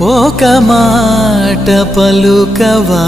ఒక మాట పలుకవా?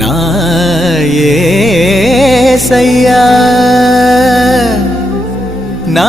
నా యేసయ్యా నా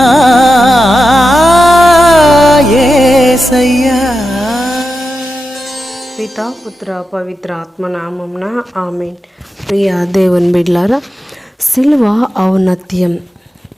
యేసయ్యా పితా పుత్ర పవిత్ర ఆత్మనామంన ఆమె ప్రియా దేవుని బిడ్లారా సిల్వ ఔన్నత్యం.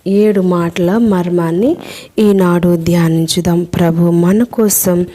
ఏడు మాటల మర్మాన్ని ఈనాడు ధ్యానించుదాం. ప్రభు మన కోసం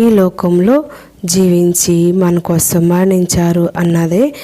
ఈ లోకంలో జీవించి మన కోసం మరణించారు అన్నదే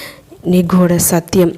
నిగూఢ సత్యం.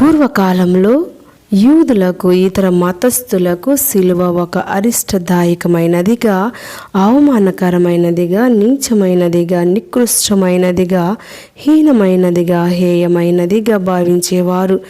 పూర్వకాలంలో యూదులకు ఇతర మతస్థులకు సిలువ ఒక అరిష్టదాయకమైనదిగా అవమానకరమైనదిగా నీచమైనదిగా నికృష్టమైనదిగా హీనమైనదిగా హేయమైనదిగా భావించేవారు.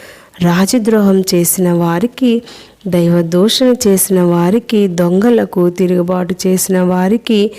రాజద్రోహం చేసిన వారికి దైవదూషణ చేసిన వారికి దొంగలకు తిరుగుబాటు చేసిన వారికి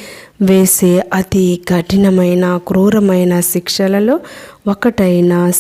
వేసే అతి కఠినమైన క్రూరమైన శిక్షలలో ఒకటైన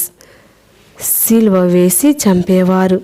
సిల్వ వేసి చంపేవారు.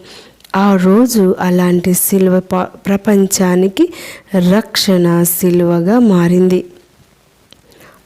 ఆ రోజు అలాంటి సిల్వ ప- ప్రపంచానికి రక్షణ సిలువగా మారింది.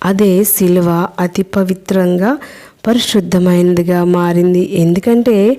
అదే సిలువ అతి పవిత్రంగా పరిశుద్ధమైనదిగా మారింది. ఎందుకంటే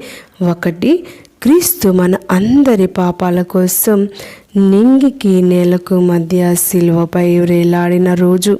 ఒకటి క్రీస్తు మన అందరి పాపాల కోసం నింగికి నేలకు మధ్య సిలువపై వేలాడిన రోజు.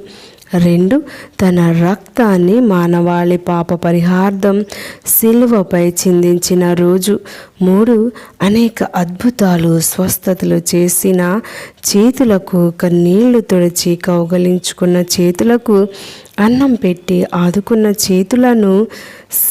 రెండు తన రక్తాన్ని మానవాళి పాప పరిహార్థం సిలువపై చిందించిన రోజు. మూడు అనేక అద్భుతాలు స్వస్థతలు చేసిన చేతులకు కన్నీళ్ళు తుడిచి కౌగలించుకున్న చేతులకు అన్నం పెట్టి ఆదుకున్న చేతులను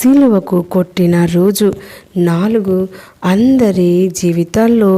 సిలువకు కొట్టిన రోజు నాలుగు అందరి జీవితాల్లో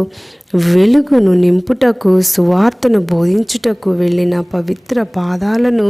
వెలుగును నింపుటకు సువార్తను బోధించుటకు వెళ్ళిన పవిత్ర పాదాలను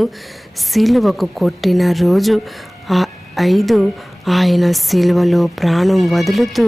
సిలువకు కొట్టిన రోజు ఆ ఐదు ఆయన సిలువలో ప్రాణం వదులుతూ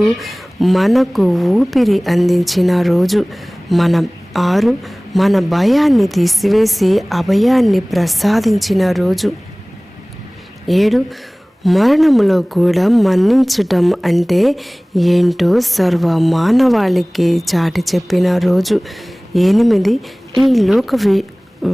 మనకు ఊపిరి అందించిన రోజు. మనం ఆరు మన భయాన్ని తీసివేసి అభయాన్ని ప్రసాదించిన రోజు. ఏడు మరణంలో కూడా మన్నించటం అంటే ఏంటో సర్వ మానవాళికి చాటి చెప్పిన రోజు. ఎనిమిది ఈ లోక వి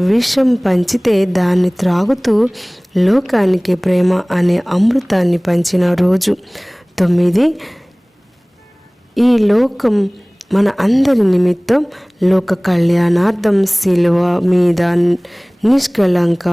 విషం పంచితే దాన్ని త్రాగుతూ లోకానికి ప్రేమ అనే అమృతాన్ని పంచిన రోజు. తొమ్మిది ఈ లోకం మన అందరి నిమిత్తం లోక కళ్యాణార్థం శిలువ మీద నిష్కలంక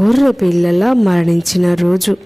గొర్రె పిల్లల మరణించిన రోజు.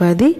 పది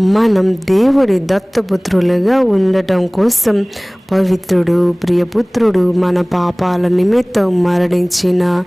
మనం దేవుడి దత్తపుత్రులుగా ఉండటం కోసం పవిత్రుడు ప్రియపుత్రుడు మన పాపాల నిమిత్తం మరణించిన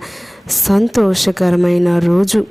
సంతోషకరమైన రోజు.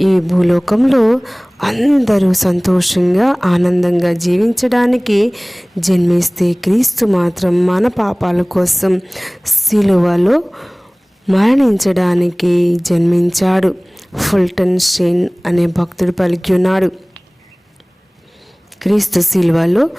ఈ భూలోకంలో అందరూ సంతోషంగా ఆనందంగా జీవించడానికి జన్మిస్తే క్రీస్తు మాత్రం మన పాపాల కోసం సిలువలో మరణించడానికి జన్మించాడు. ఫుల్టన్ షేన్ అనే భక్తుడు పలికి ఉన్నాడు. క్రీస్తు శిల్వలో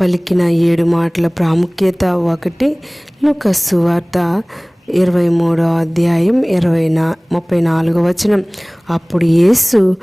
పలికిన ఏడు మాటల ప్రాముఖ్యత ఒకటి లుకస్సు వార్త ఇరవై మూడో అధ్యాయం ఇరవై నా ముప్పై నాలుగో వచనం. అప్పుడు యేసు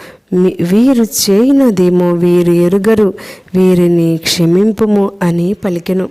వీరు చేయనదేమో వీరు ఎరుగరు వీరిని క్షమింపుము అని పలికెను.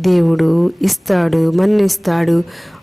దేవుడు ఇస్తాడు మన్నిస్తాడు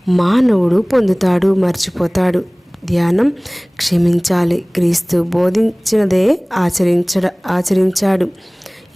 మానవుడు పొందుతాడు మర్చిపోతాడు. ధ్యానం క్షమించాలి క్రీస్తు బోధించినదే ఆచరించడ ఆచరించాడు.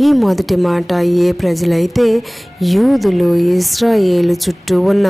ఈ మొదటి మాట ఏ ప్రజలైతే యూదులు ఇస్రాయేలు చుట్టూ ఉన్న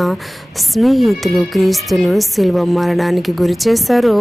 స్నేహితులు క్రీస్తును శిల్వ మరణానికి గురి చేశారో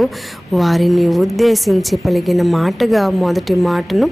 వారిని ఉద్దేశించి పలికిన మాటగా మొదటి మాటను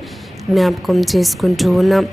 జ్ఞాపకం చేసుకుంటూ ఉన్నాం.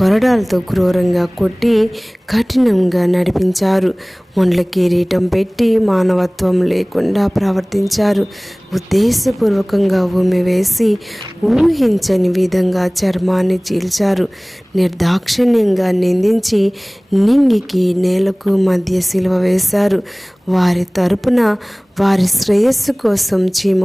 కొరడాలతో క్రూరంగా కొట్టి కఠినంగా నడిపించారు. ఒండ్ల కిరీటం పెట్టి మానవత్వం లేకుండా ప్రవర్తించారు. ఉద్దేశపూర్వకంగా ఉమె వేసి ఊహించని విధంగా చర్మాన్ని చీల్చారు. నిర్దాక్షిణ్యంగా నిందించి నింగికి నేలకు మధ్య సిలువ వేశారు. వారి తరపున వారి శ్రేయస్సు కోసం చీమ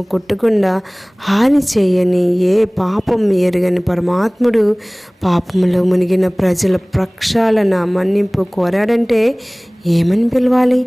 కొట్టకుండా హాని చేయని ఏ పాపం ఎరగని పరమాత్ముడు పాపములో మునిగిన ప్రజల ప్రక్షాళన మన్నింపు కోరాడంటే ఏమని పిలవాలి?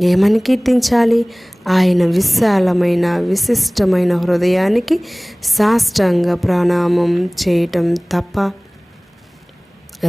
ఏమని కీర్తించాలి? ఆయన విశాలమైన విశిష్టమైన హృదయానికి సాష్టాంగ ప్రణామం చేయటం తప్ప.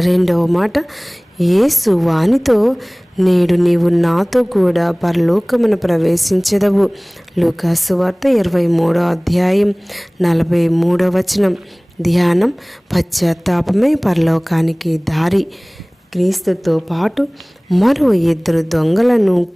రెండవ మాట యేసు వానితో నేడు నీవు నాతో కూడా పరలోకమును ప్రవేశించదవు. లూకాసు వార్త ఇరవై మూడో అధ్యాయం నలభై మూడో వచనం. ధ్యానం పశ్చాత్తాపమే పరలోకానికి దారి. క్రీస్తుతో పాటు మరో ఇద్దరు దొంగలను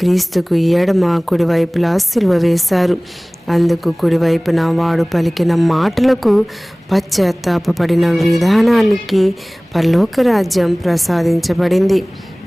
క్రీస్తుకు ఎడమ కుడివైపులా సిలువ వేశారు. అందుకు కుడివైపున వాడు పలికిన మాటలకు పశ్చాత్తాపడిన విధానానికి పరలోక రాజ్యం ప్రసాదించబడింది.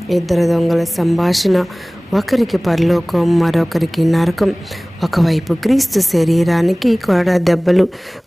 ఇద్దరు దొంగల సంభాషణ ఒకరికి పరలోకం మరొకరికి నరకం. ఒకవైపు క్రీస్తు శరీరానికి కూడా దెబ్బలు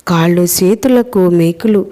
కాళ్ళు చేతులకు మేకులు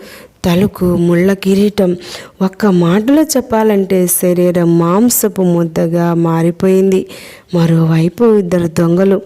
తలకు ముళ్ళ కిరీటం. ఒక్క మాటలో చెప్పాలంటే శరీరం మాంసపు ముద్దగా మారిపోయింది. మరోవైపు ఇద్దరు దొంగలు.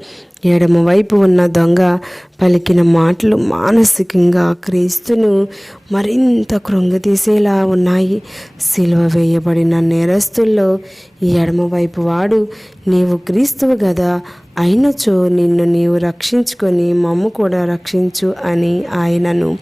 ఎడమవైపు ఉన్న దొంగ పలికిన మాటలు మానసికంగా క్రీస్తును మరింత కృంగతీసేలా ఉన్నాయి. సిలువ వేయబడిన నేరస్తుల్లో ఈ ఎడమవైపు వాడు నీవు క్రీస్తువు కదా అయినచో నిన్ను నీవు రక్షించుకొని మమ్మ కూడా రక్షించు అని ఆయనను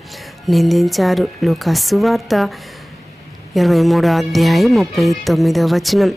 నిందించారు. లూకాసు వార్త ఇరవై మూడో అధ్యాయం ముప్పై తొమ్మిదో వచనం.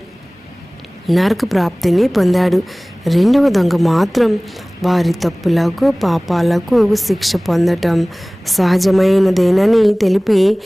నరక ప్రాప్తిని పొందాడు. రెండవ దొంగ మాత్రం వారి తప్పులకు పాపాలకు శిక్ష పొందటం సహజమైనదేనని తెలిపి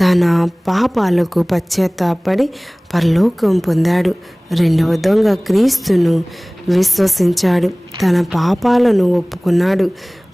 తన పాపాలకు పశ్చాత్తాపడి పరలోకం పొందాడు. రెండవ దొంగ క్రీస్తును విశ్వసించాడు. తన పాపాలను ఒప్పుకున్నాడు.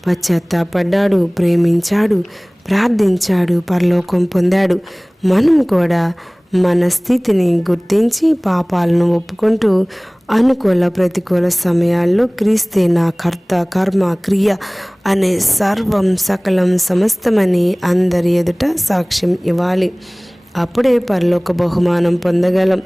పశ్చాత్తాపడ్డాడు ప్రేమించాడు. ప్రార్థించాడు పరలోకం పొందాడు. మనం కూడా మన స్థితిని గుర్తించి పాపాలను ఒప్పుకుంటూ అనుకూల ప్రతికూల సమయాల్లో క్రీస్తే నా కర్త కర్మ క్రియ అనే సర్వం సకలం సమస్తమని అందరి ఎదుట సాక్ష్యం ఇవ్వాలి. అప్పుడే పరలోక బహుమానం పొందగలం.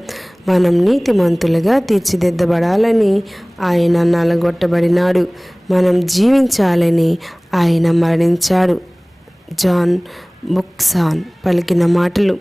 మనం నీతిమంతులుగా తీర్చిదిద్దబడాలని ఆయన నలగొట్టబడినాడు. మనం జీవించాలని ఆయన మరణించాడు. జాన్ బుక్సాన్ పలికిన మాటలు.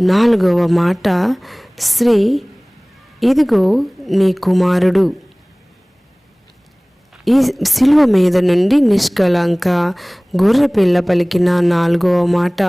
నాలుగవ మాట శ్రీ ఇదిగో నీ కుమారుడు. ఈ శిలువ మీద నుండి నిష్కలంక గొర్రెపిల్ల పలికిన నాలుగవ మాట.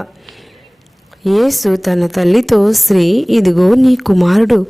యేసు తన తల్లితో శ్రీ ఇదిగో నీ కుమారుడు.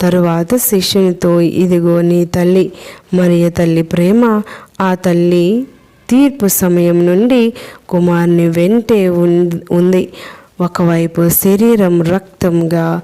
తరువాత శిష్యునితో ఇదిగో నీ తల్లి. మరియ తల్లి ప్రేమ ఆ తల్లి తీర్పు సమయం నుండి కుమారుని వెంటే ఉంది. ఒకవైపు శరీరం రక్తంగా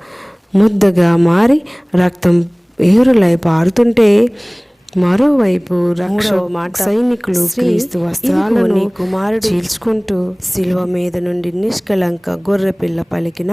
ముద్దగా మారి రక్తం ఏరులై పారుతుంటే మరోవైపు సైనికులు క్రీస్తు వస్త్రాలను కుమారుడు చీల్చుకుంటూ శిలువ మీద నుండి నిష్కలంక గొర్రెపిల్ల పలికిన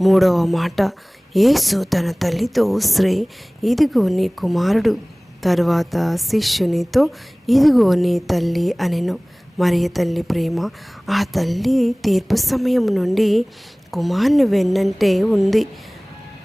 మూడవ మాట. యేసు తన తల్లితో శ్రీ ఇదిగో నీ కుమారుడు. తరువాత శిష్యునితో ఇదిగో నీ తల్లి అనెను. మరియ తల్లి ప్రేమ ఆ తల్లి తీర్పు సమయం నుండి కుమార్ని వెన్నంటే ఉంది.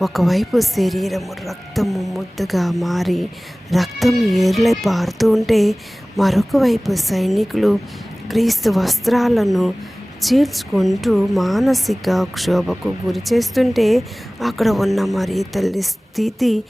ఒకవైపు శరీరము రక్తము ముద్దగా మారి రక్తం ఏర్లై పారుతూ ఉంటే మరొక వైపు సైనికులు క్రీస్తు వస్త్రాలను చీర్చుకుంటూ మానసిక క్షోభకు గురి చేస్తుంటే అక్కడ ఉన్న మరి తల్లి స్థితి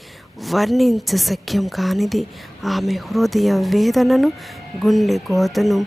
వర్ణించ సఖ్యం కానిది. ఆమె హృదయ వేదనను గుండె కోతను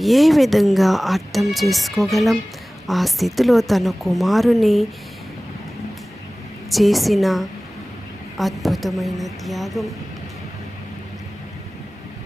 ఏ విధంగా అర్థం చేసుకోగలం? ఆ స్థితిలో తన కుమారుని చేసిన అద్భుతమైన త్యాగం.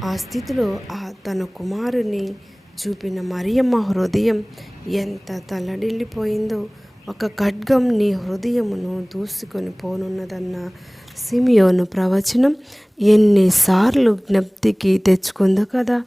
ఆ స్థితిలో ఆ తన కుమారుని చూపిన మరియమ్మ హృదయం ఎంత తల్లడిల్లిపోయిందో ఒక ఖడ్గం నీ హృదయమును దూసుకొని పోనున్నదన్న సిమియోను ప్రవచనం ఎన్నిసార్లు జ్ఞప్తికి తెచ్చుకుందో కదా.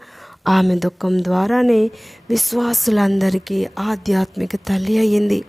ఆమె దుఃఖం ద్వారానే విశ్వాసులందరికీ ఆధ్యాత్మిక తల్లి అయ్యింది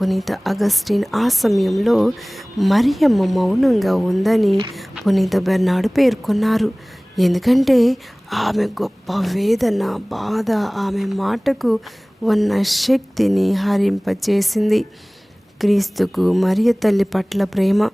పునీత అగస్టిన్ ఆ సమయంలో మరియమ్మ మౌనంగా ఉందని పునీత బెర్నాడు పేర్కొన్నారు. ఎందుకంటే ఆమె గొప్ప వేదన బాధ ఆమె మాటకు ఉన్న శక్తిని హరింపచేసింది. క్రీస్తుకు మరియ తల్లి పట్ల ప్రేమ.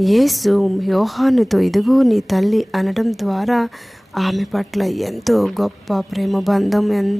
యేసు యోహానుతో ఇదిగో నీ తల్లి అనడం ద్వారా ఆమె పట్ల ఎంతో గొప్ప ప్రేమ బంధం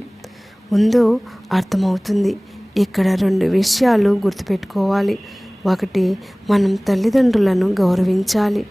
ఉందో అర్థమవుతుంది. ఇక్కడ రెండు విషయాలు గుర్తుపెట్టుకోవాలి. ఒకటి మనం తల్లిదండ్రులను గౌరవించాలి.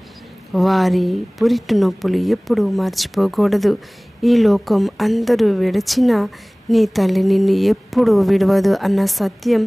వారి పురిటి నొప్పులు ఎప్పుడూ మర్చిపోకూడదు. ఈ లోకం అందరూ విడచిన నీ తల్లి నిన్ను ఎప్పుడూ విడవదు అన్న సత్యం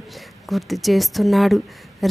గుర్తు చేస్తున్నాడు.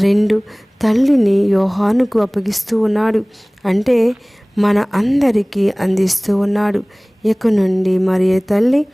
రెండు తల్లిని యోహానుకు అప్పగిస్తూ ఉన్నాడు. అంటే మన అందరికీ అందిస్తూ ఉన్నాడు. ఇక నుండి మరే తల్లి?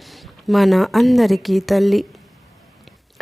మన అందరికీ తల్లి.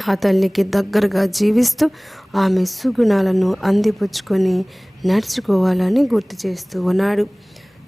ఆ తల్లికి దగ్గరగా జీవిస్తూ ఆమె సుగుణాలను అందిపుచ్చుకొని నడుచుకోవాలని గుర్తు చేస్తూ ఉన్నాడు.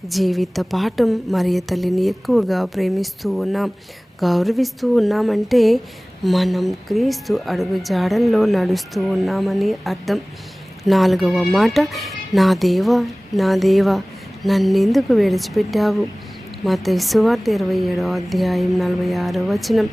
జీవిత పాఠం మరియు తల్లిని ఎక్కువగా ప్రేమిస్తూ ఉన్నాం గౌరవిస్తూ ఉన్నామంటే మనం క్రీస్తు అడుగు జాడల్లో నడుస్తూ ఉన్నామని అర్థం. నాలుగవ మాట నా దేవ నా దేవ నన్నెందుకు విడిచిపెట్టావు? మా సువార్త ఇరవై ఏడో అధ్యాయం నలభై ఆరో వచనం.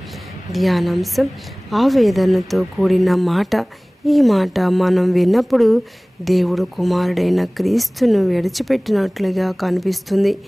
ధ్యానాంశం ఆవేదనతో కూడిన మాట ఈ మాట మనం విన్నప్పుడు దేవుడు కుమారుడైన క్రీస్తును విడిచిపెట్టినట్లుగా కనిపిస్తుంది.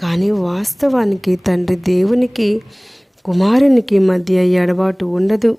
కానీ వాస్తవానికి తండ్రి దేవునికి కుమారునికి మధ్య ఎడబాటు ఉండదు.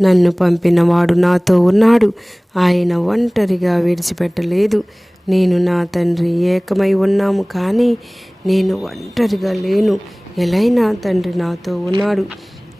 నన్ను పంపినవాడు నాతో ఉన్నాడు. ఆయన ఒంటరిగా విడిచిపెట్టలేదు. నేను నా తండ్రి ఏకమై ఉన్నాము. కానీ నేను ఒంటరిగా లేను. ఎలైనా తండ్రి నాతో ఉన్నాడు.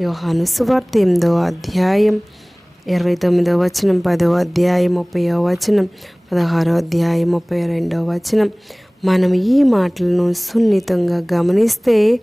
యోహాను సువార్త ఎనిమిదో అధ్యాయం ఇరవై తొమ్మిదో వచనం పదో అధ్యాయం ముప్పై వచనం. పదహారో అధ్యాయం ముప్పై రెండవ వచనం. మనం ఈ మాటలను సున్నితంగా గమనిస్తే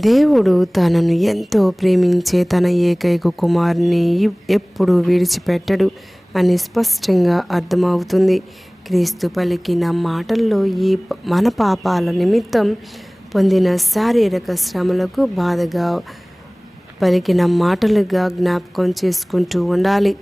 దేవుడు తనను ఎంతో ప్రేమించే తన ఏకైక కుమారుని ఎప్పుడు విడిచిపెట్టడు అని స్పష్టంగా అర్థమవుతుంది. క్రీస్తు పలికిన మాటల్లో ఈ మన పాపాల నిమిత్తం పొందిన శారీరక శ్రమలకు బాధగా పలికిన మాటలుగా జ్ఞాపకం చేసుకుంటూ ఉండాలి.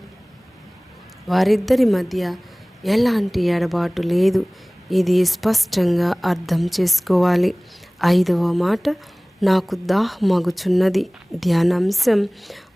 వారిద్దరి మధ్య ఎలాంటి ఎడబాటు లేదు. ఇది స్పష్టంగా అర్థం చేసుకోవాలి. ఐదవ మాట నాకు దాహమగుచున్నది ధ్యానాంశం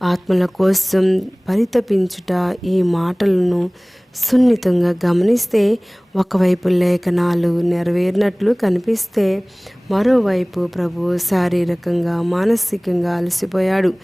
ఆత్మల కోసం పరితపించుట. ఈ మాటలను సున్నితంగా గమనిస్తే ఒకవైపు లేఖనాలు నెరవేరినట్లు కనిపిస్తే మరోవైపు ప్రభు శారీరకంగా మానసికంగా అలసిపోయాడు.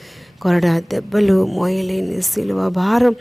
కొరడా దెబ్బలు మోయలేని శిలువ భారం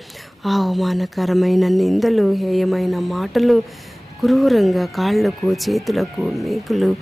అవమానకరమైన నిందలు హేయమైన మాటలు క్రూరంగా కాళ్ళకు చేతులకు మేకులు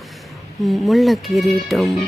ముళ్ళ కిరీటం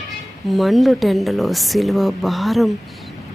మండు టెండలో సిలువ భారం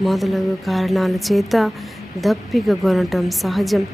మొదలగు కారణాల చేత దప్పిక కొనటం సహజం.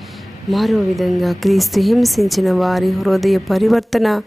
మరో విధంగా క్రీస్తు హింసించిన వారి హృదయ పరివర్తన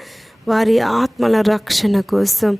వారి ఆత్మల రక్షణ కోసం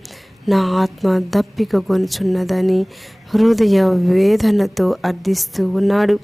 నా ఆత్మ దప్పిక కొనుచున్నదని హృదయ వేదనతో అర్థిస్తూ ఉన్నాడు.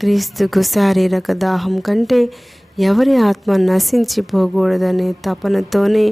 క్రీస్తుకు శారీరక దాహం కంటే ఎవరి ఆత్మ నశించిపోకూడదనే తపనతోనే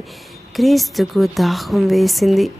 క్రీస్తుకు దాహం వేసింది.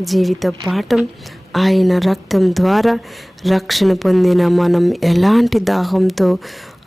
జీవిత పాఠం ఆయన రక్తం ద్వారా రక్షణ పొందిన మనం ఎలాంటి దాహంతో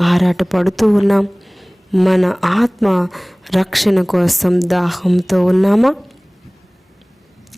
ఆరాటపడుతూ ఉన్నాం? మన ఆత్మ రక్షణ కోసం దాహంతో ఉన్నామా?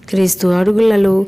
క్రీస్తు అడుగులలో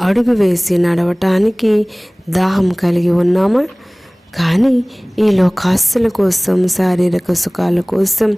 అడుగు వేసి నడవటానికి దాహం కలిగి ఉన్నామా? కానీ ఈ లోకాస్తుల కోసం శారీరక సుఖాల కోసం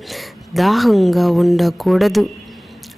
దాహంగా ఉండకూడదు.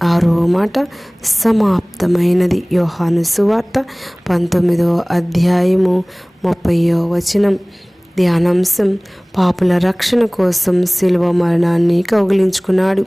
ఆరో మాట సమాప్తమైనది. యోహాను సువార్త పంతొమ్మిదో అధ్యాయము ముప్పయో వచనం. ధ్యానాంశం పాపుల రక్షణ కోసం శిలువ మరణాన్ని కౌగిలించుకున్నాడు.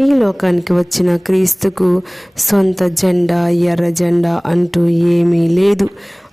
ఈ లోకానికి వచ్చిన క్రీస్తుకు సొంత జెండా ఎర్ర జెండా అంటూ ఏమీ లేదు.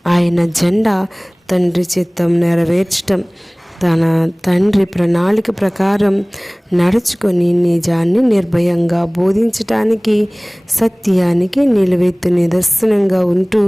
ఆయన జెండా తండ్రి చిత్తం నెరవేర్చటం తన తండ్రి ప్రణాళిక ప్రకారం నడుచుకొని నిజాన్ని నిర్భయంగా బోధించటానికి సత్యానికి నిలువెత్తు నిదర్శనంగా ఉంటూ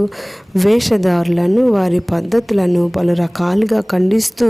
వేషధారులను వారి పద్ధతులను పలు రకాలుగా ఖండిస్తూ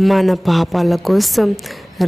మన పాపాల కోసం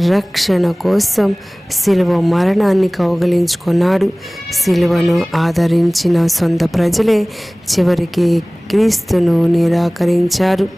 రక్షణ కోసం శిలువ మరణాన్ని కౌగలించుకున్నాడు. శిలువను ఆదరించిన సొంత ప్రజలే చివరికి క్రీస్తును నిరాకరించారు.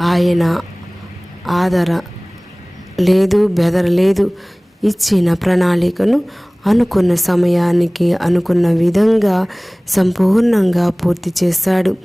ఆయన ఆదర లేదు బెదరలేదు ఇచ్చిన ప్రణాళికను అనుకున్న సమయానికి అనుకున్న విధంగా సంపూర్ణంగా పూర్తి చేశాడు.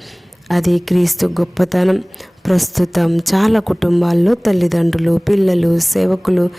అది క్రీస్తు గొప్పతనం. ప్రస్తుతం చాలా కుటుంబాల్లో తల్లిదండ్రులు పిల్లలు సేవకులు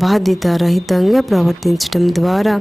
బాధ్యత రహితంగా ప్రవర్తించడం ద్వారా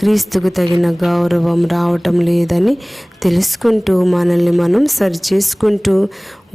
క్రీస్తుకు తగిన గౌరవం రావటం లేదని తెలుసుకుంటూ మనల్ని మనం సరిచేసుకుంటూ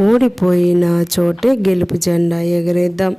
ఓడిపోయిన చోటే గెలుపు జెండా ఎగరేద్దాం.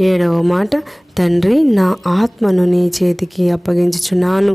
ఏడవ మాట తండ్రి నా ఆత్మను నీ చేతికి అప్పగించుచున్నాను.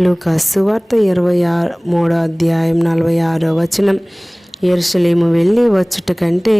లూకాసు వార్త ఇరవై ఆరు మూడో అధ్యాయం నలభై ఆరో వచనం. ఎరుసలేము వెళ్ళి వచ్చుట కంటే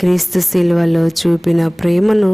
క్రీస్తు శిల్వలో చూపిన ప్రేమను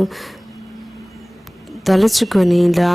తలుచుకొని రా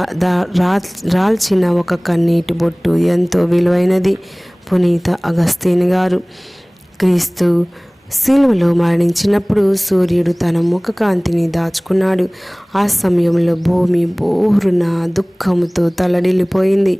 రాల్చిన ఒక కన్నీటి బొట్టు ఎంతో విలువైనది. పునీత అగస్తీన్ గారు క్రీస్తు శిలువలో మరణించినప్పుడు సూర్యుడు తన ముఖ కాంతిని దాచుకున్నాడు. ఆ సమయంలో భూమి బోరున దుఃఖంతో తలడిల్లిపోయింది.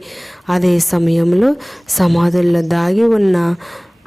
అదే సమయంలో సమాధుల్లో దాగి ఉన్న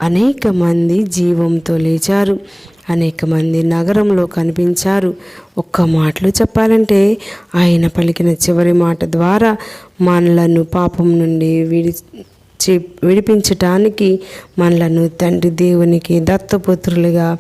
అనేక మంది జీవంతో లేచారు. అనేక మంది నగరంలో కనిపించారు. ఒక్క మాటలో చెప్పాలంటే ఆయన పలికిన చివరి మాట ద్వారా మనలను పాపం నుండి విడి విడిపించటానికి మనలను తండ్రి దేవునికి దత్తపుత్రులుగా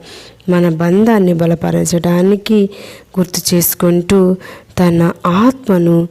మన బంధాన్ని బలపరచడానికి గుర్తు చేసుకుంటూ తన ఆత్మను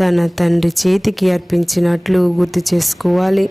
తన తండ్రి చేతికి అర్పించినట్లు గుర్తు చేసుకోవాలి.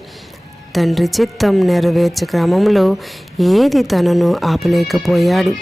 తండ్రి చిత్తం నెరవేర్చే క్రమంలో ఏది తనను ఆపలేకపోయాడు.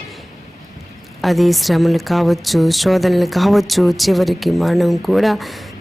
అది శ్రమలు కావచ్చు శోధనలు కావచ్చు చివరికి మరణం కూడా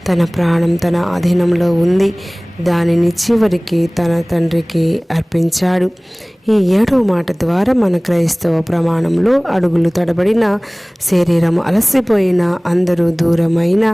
తన ప్రాణం తన అధీనంలో ఉంది. దానిని చివరికి తన తండ్రికి అర్పించాడు. ఈ ఏడవ మాట ద్వారా మన క్రైస్తవ ప్రమాణంలో అడుగులు తడబడిన శరీరం అలసిపోయిన అందరూ దూరమైన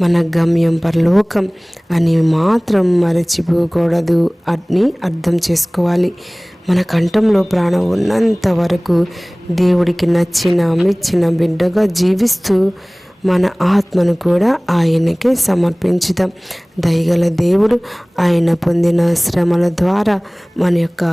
మన గమ్యం పరలోకం అని మాత్రం మరచిపోకూడదు అని అర్థం చేసుకోవాలి. మన కంఠంలో ప్రాణం ఉన్నంత వరకు దేవుడికి నచ్చిన మెచ్చిన బిడ్డగా జీవిస్తూ మన ఆత్మను కూడా ఆయనకే సమర్పించుదాం. దయగల దేవుడు ఆయన పొందిన శ్రమల ద్వారా మన యొక్క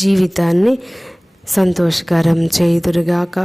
జీవితాన్ని సంతోషకరం చేయుదురుగాక.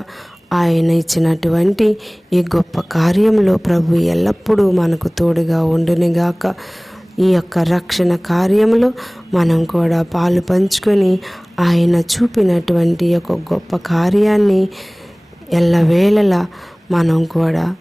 ఆయన ఇచ్చినటువంటి ఈ గొప్ప కార్యంలో ప్రభు ఎల్లప్పుడూ మనకు తోడుగా ఉండునిగాక. ఈ యొక్క రక్షణ కార్యంలో మనం కూడా పాలు పంచుకొని ఆయన చూపినటువంటి ఒక గొప్ప కార్యాన్ని ఎల్లవేళలా మనం కూడా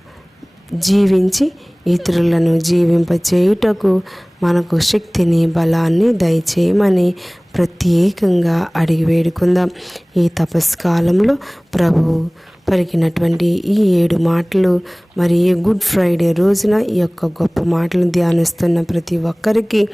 జీవించి ఇతరులను జీవింపచేయుటకు మనకు శక్తిని బలాన్ని దయచేయమని ప్రత్యేకంగా అడిగి వేడుకుందాం. ఈ తపస్కాలంలో ప్రభువు పలికినటువంటి ఈ ఏడు మాటలు మరి గుడ్ ఫ్రైడే రోజున ఈ యొక్క గొప్ప మాటలు ధ్యానిస్తున్న ప్రతి ఒక్కరికి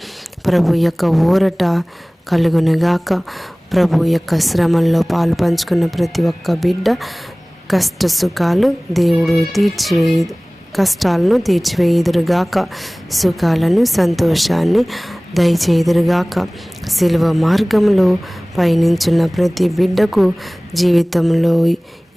ప్రభు యొక్క ఊరట కలుగునుగాక. ప్రభు యొక్క శ్రమంలో పాలు పంచుకున్న ప్రతి ఒక్క బిడ్డ కష్ట సుఖాలు దేవుడు తీర్చివే కష్టాలను తీర్చివేయుదురుగాక. సుఖాలను సంతోషాన్ని దయచేదురుగాక సిలువ మార్గంలో పయనించున్న ప్రతి బిడ్డకు జీవితంలో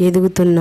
ఎదుగుతున్న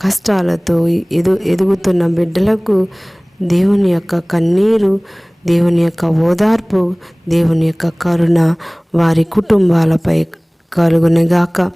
కష్టాలతో ఎదు ఎదుగుతున్న బిడ్డలకు దేవుని యొక్క కన్నీరు దేవుని యొక్క ఓదార్పు దేవుని యొక్క కరుణ వారి కుటుంబాలపై కలుగునగాక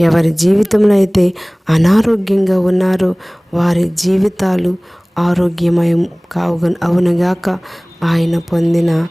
ఎవరి జీవితంలో అయితే అనారోగ్యంగా ఉన్నారో వారి జీవితాలు ఆరోగ్యమయం కావు అవునుగాక ఆయన పొందిన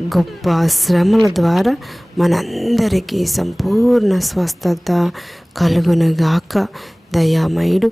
గొప్ప శ్రమల ద్వారా మనందరికీ సంపూర్ణ స్వస్థత కలుగునుగాక. దయామయుడు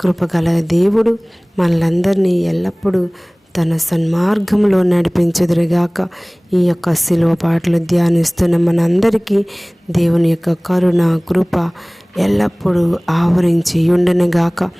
కృపగల దేవుడు మనలందరినీ ఎల్లప్పుడూ తన సన్మార్గంలో నడిపించుదురుగాక. ఈ యొక్క శిలువ పాటలు ధ్యానిస్తున్న మనందరికీ దేవుని యొక్క కరుణ కృప ఎల్లప్పుడూ ఆవరించి ఉండనుగాక.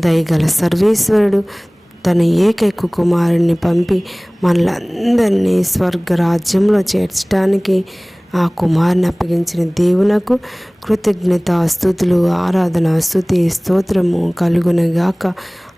దయగల సర్వేశ్వరుడు తన ఏకైక కుమారుణ్ణి పంపి మనలందరినీ స్వర్గ రాజ్యంలో చేర్చడానికి ఆ కుమారుని అప్పగించిన దేవునకు కృతజ్ఞత స్థుతులు ఆరాధన స్థుతి స్తోత్రము కలుగునగాక.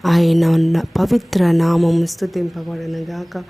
ఆయన ఉన్న పవిత్ర నామం స్థుతింపబడనుగాక.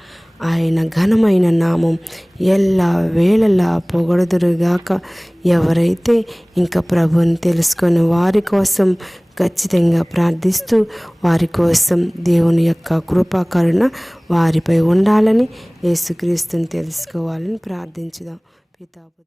ఆయన ఘనమైన నామం ఎలా వేళలా పొగడదురుగాక. ఎవరైతే ఇంకా ప్రభుని తెలుసుకొని వారి కోసం ఖచ్చితంగా ప్రార్థిస్తూ వారి కోసం దేవుని యొక్క కృపాకరుణ వారిపై ఉండాలని యేసుక్రీస్తుని తెలుసుకోవాలని ప్రార్థించుదాం. పితాపు